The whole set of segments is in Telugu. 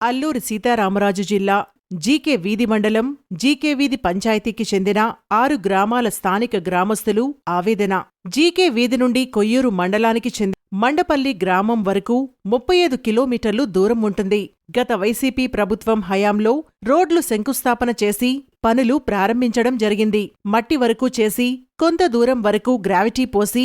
అల్లూరి సీతారామరాజు జిల్లా జీకే వీధి మండలం జీకే వీధి పంచాయతీకి చెందిన ఆరు గ్రామాల స్థానిక గ్రామస్తులు ఆవేదన. జీకే వీధి నుండి కొయ్యూరు మండలానికి చెంది మండపల్లి గ్రామం వరకు ముప్పై ఐదు కిలోమీటర్లు దూరం ఉంటుంది. గత వైసీపీ ప్రభుత్వం హయాంలో రోడ్లు శంకుస్థాపన చేసి పనులు ప్రారంభించడం జరిగింది. మట్టి వరకు చేసి కొంత దూరం వరకు గ్రావిటీ పోసి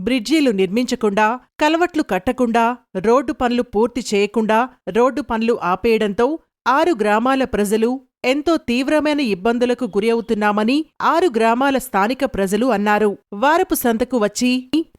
బ్రిడ్జీలు నిర్మించకుండా కలవట్లు కట్టకుండా రోడ్డు పనులు పూర్తి చేయకుండా రోడ్డు పనులు ఆపేయడంతో ఆరు గ్రామాల ప్రజలు ఎంతో తీవ్రమైన ఇబ్బందులకు గురి అవుతున్నామని ఆరు గ్రామాల స్థానిక ప్రజలు అన్నారు. వారపు సంతకు వచ్చి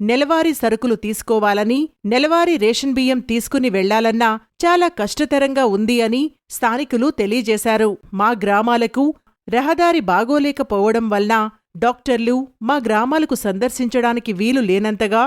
నెలవారీ సరుకులు తీసుకోవాలని నెలవారీ రేషన్ బియ్యం తీసుకుని వెళ్ళాలన్నా చాలా కష్టతరంగా ఉంది అని స్థానికులు తెలియజేశారు. మా గ్రామాలకు రహదారి బాగోలేకపోవడం వలన డాక్టర్లు మా గ్రామాలకు సందర్శించడానికి వీలు లేనంతగా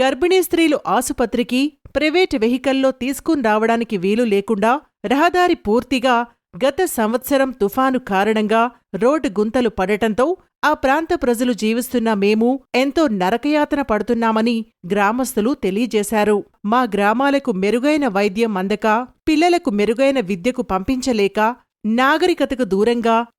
గర్భిణీ స్త్రీలు ఆసుపత్రికి ప్రైవేటు వెహికల్లో తీసుకుని రావడానికి వీలు లేకుండా రహదారి పూర్తిగా గత సంవత్సరం తుఫాను కారణంగా రోడ్డు గుంతలు పడటంతో ఆ ప్రాంత ప్రజలు జీవిస్తున్న మేము ఎంతో నరకయాతన పడుతున్నామని గ్రామస్తులు తెలియజేశారు. మా గ్రామాలకు మెరుగైన వైద్యం అందక పిల్లలకు మెరుగైన విద్యకు పంపించలేక నాగరికతకు దూరంగా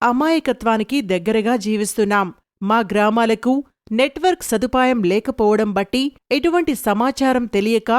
అమాయకత్వానికి దగ్గరగా జీవిస్తున్నాం. మా గ్రామాలకు నెట్వర్క్ సదుపాయం లేకపోవడం బట్టి ఎటువంటి సమాచారం తెలియక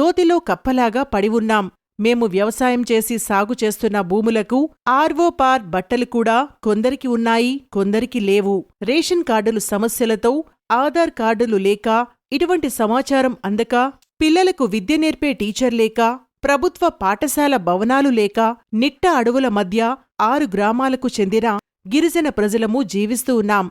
గోతిలో కప్పలాగా పడి ఉన్నాం. మేము వ్యవసాయం చేసి సాగు చేస్తున్న భూములకు ఆర్వో పార్ బట్టలు కూడా కొందరికి ఉన్నాయి కొందరికి లేవు. రేషన్ కార్డులు సమస్యలతో ఆధార్ కార్డులు లేక ఇటువంటి సమాచారం అందక పిల్లలకు విద్య నేర్పే టీచర్ లేక ప్రభుత్వ పాఠశాల భవనాలు లేక నిట్ట అడవుల మధ్య ఆరు గ్రామాలకు చెందిన గిరిజన ప్రజలము జీవిస్తూ ఉన్నాం.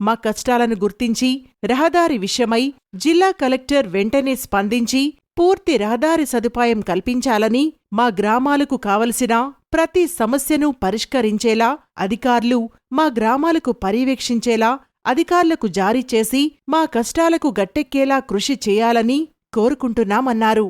మా కష్టాలను గుర్తించి రహదారి విషయమై జిల్లా కలెక్టర్ వెంటనే స్పందించి పూర్తి రహదారి సదుపాయం కల్పించాలని మా గ్రామాలకు కావలసిన ప్రతి సమస్యను పరిష్కరించేలా అధికారులు మా గ్రామాలకు పర్యవేక్షించేలా అధికారులకు జారీ చేసి మా కష్టాలకు గట్టెక్కేలా కృషి చేయాలని కోరుకుంటున్నామన్నారు.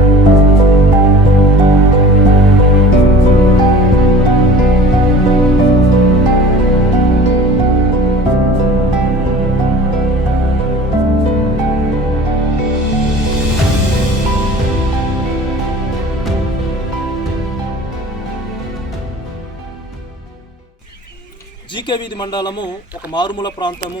జీకే వీధి మండలము ఒక మారుమూల ప్రాంతము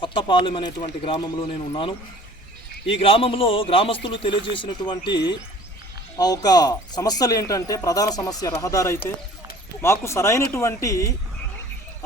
కొత్తపాలెం అనేటువంటి గ్రామంలో నేను ఉన్నాను. ఈ గ్రామంలో గ్రామస్తులు తెలియజేసినటువంటి ఆ ఒక సమస్యలు ఏంటంటే ప్రధాన సమస్య రహదారి అయితే మాకు సరైనటువంటి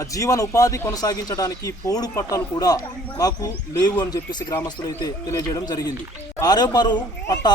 ఆ జీవన ఉపాధి కొనసాగించడానికి పోడు పట్టాలు కూడా మాకు లేవు అని చెప్పేసి గ్రామస్తులు అయితే తెలియజేయడం జరిగింది. ఆరేపరు పట్ట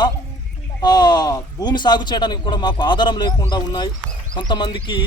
భూమి సాగు చేయడానికి కూడా మాకు ఆధారం లేకుండా ఉన్నాయి. కొంతమందికి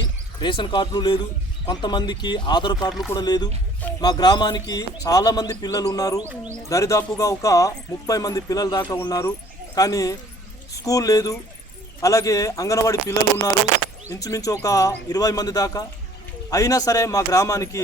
రేషన్ కార్డులు లేదు కొంతమందికి ఆధార్ కార్డులు కూడా లేదు. మా గ్రామానికి చాలామంది పిల్లలు ఉన్నారు. దరిదాపుగా ఒక ముప్పై మంది పిల్లల దాకా ఉన్నారు. కానీ స్కూల్ లేదు. అలాగే అంగన్వాడీ పిల్లలు ఉన్నారు. ఇంచుమించు ఒక ఇరవై మంది దాకా. అయినా సరే మా గ్రామానికి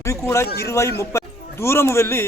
ఇది కూడా ఇరవై ముప్పై దూరం వెళ్ళి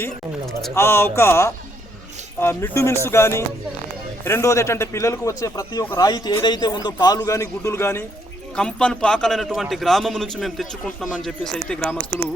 ఆ ఒక మిడ్ మిడ్డు మిన్స్ కానీ రెండోది ఏంటంటే పిల్లలకు వచ్చే ప్రతి ఒక్క రాయితీ ఏదైతే ఉందో పాలు కానీ గుడ్డులు కానీ కంపన్ పాకలైనటువంటి గ్రామం నుంచి మేము తెచ్చుకుంటున్నామని చెప్పేసి అయితే గ్రామస్తులు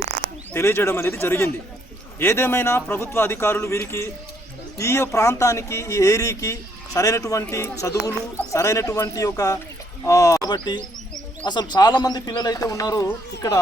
తెలియజేయడం అనేది జరిగింది. ఏదేమైనా ప్రభుత్వ అధికారులు వీరికి ఈ ప్రాంతానికి ఈ ఏరియాకి సరైనటువంటి చదువులు సరైనటువంటి ఒక కాబట్టి అసలు చాలామంది పిల్లలు అయితే ఉన్నారు. ఇక్కడ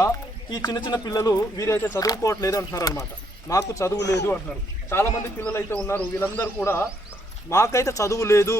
ఈ చిన్న చిన్న పిల్లలు వీరైతే చదువుకోవట్లేదు అంటున్నారు అనమాట మాకు చదువు లేదు అంటున్నారు. చాలామంది పిల్లలు అయితే ఉన్నారు. వీళ్ళందరూ కూడా మాకైతే చదువు లేదు.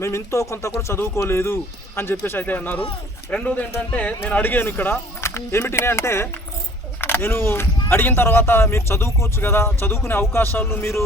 మేము ఇంతో కొంత కూడా చదువుకోలేదు అని చెప్పేసి అయితే అన్నారు. రెండోది ఏంటంటే నేను అడిగాను ఇక్కడ ఏమిటి అంటే నేను అడిగిన తర్వాత మీరు చదువుకోవచ్చు కదా చదువుకునే అవకాశాలు మీరు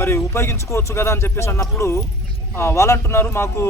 మరి ఉపయోగించుకోవచ్చు కదా అని చెప్పేసి అన్నప్పుడు వాళ్ళు అంటున్నారు మాకు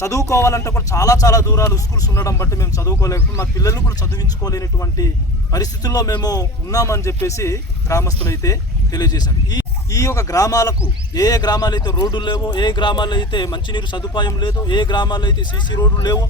చదువుకోవాలంటే కూడా చాలా చాలా దూరాలు స్కూల్స్ ఉండడం బట్టి మేము చదువుకోలేకపోతే మా పిల్లల్ని కూడా చదివించుకోలేనటువంటి పరిస్థితుల్లో మేము ఉన్నామని చెప్పేసి గ్రామస్తులైతే తెలియజేశారు. ఈ ఈ యొక్క గ్రామాలకు ఏ గ్రామాలు అయితే రోడ్లు లేవో ఏ గ్రామాల్లో అయితే మంచినీరు సదుపాయం లేదో ఏ గ్రామాలు అయితే సీసీ రోడ్లు లేవో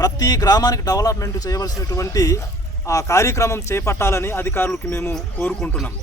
ప్రతి గ్రామానికి డెవలప్మెంట్ చేయవలసినటువంటి ఆ కార్యక్రమం చేపట్టాలని అధికారులకి మేము కోరుకుంటున్నాం.